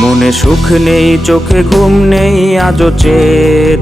মনে সুখ নেই, চোখে ঘুম নেই, আজও চে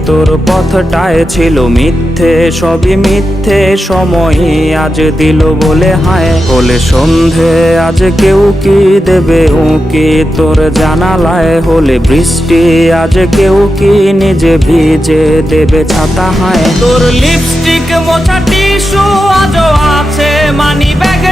তোর পথটায় ছিল মিথ্যে, সবই মিথ্যে সময় আজ দিল বলে হায়। হলে সন্ধে, আজ কেউ কি দেবে উকি? তোর জানালায় হলে বৃষ্টি, আজ কেউ কি নিজে ভিজে দেবে ছাতা হায়? তোর লিপস্টিক মোছা টিস্যু আজও আছে মানি ব্যাগটায়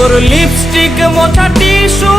তোর লিপস্টিক মোছা টিস্যু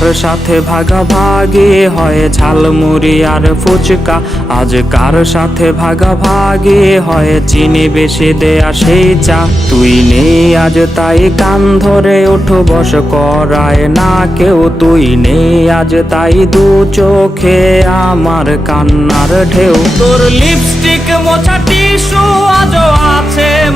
কার সাথে ভাগাভাগি হয় ঝালমুড়ি আর ফুচকা। আজ কার সাথে ভাগাভাগি হয়, চিনি বেশি দেয়া সেই চা। তুই নেই আজ তাই কান ধরে ওঠো বস করায় না কেউ। তুই নেই আজ তাই দু চোখে আমার কান্নার ঢেউ। তোর লিপস্টিক মোছা টিস্যু আজও আছে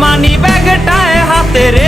মানি ব্যাগটায় হাতে রেখে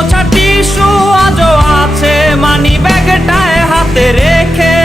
মোছা টিস্যু আজও আছে মানি ব্যাগটায় হাতে রেখে